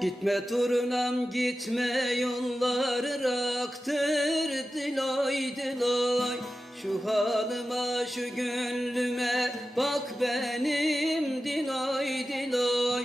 Gitme torunam gitme yolları raktır dilay dilay. Şu halıma şu gönlüme bak benim dilay dilay.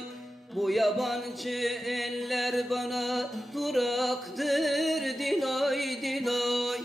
Bu yabancı eller bana duraktır dilay dilay.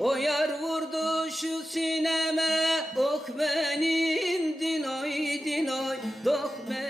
O yar vurdu şu sineme ok benim dilay dilay. Dok benim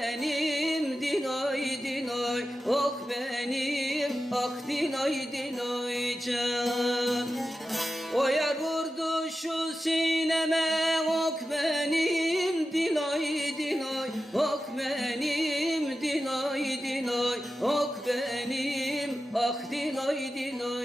Ok benim ah dilay dilay can. O yar vurdu şu sineme ok benim dilay dilay Ok benim dilay dilay Ok benim ah dilay dilay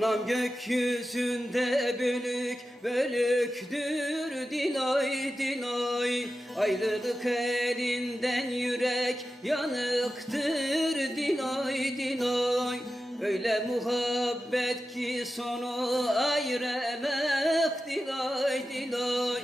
Turnam gökyüzünde bölük bölüktür dilay dilay. Ayrılık elinden yürek yanıktır dilay dilay. Öyle muhabbet ki sonu ayremek dilay dilay.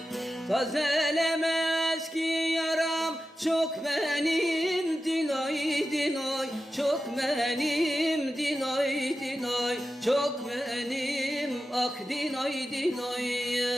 Tazelemez ki yaram çok benim dilay dilay. Çok benim Çok benim ak dilay dilay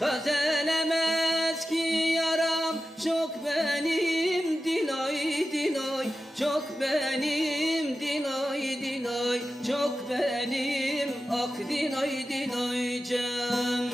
Tazelemez ki yaram çok benim dilay dilay Çok benim dilay dilay Çok benim ak dilay dilay can.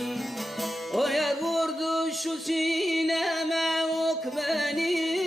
O yer vurdu şu sineme ok benim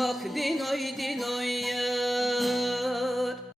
dilay dilay Ok benim ak dilay dilay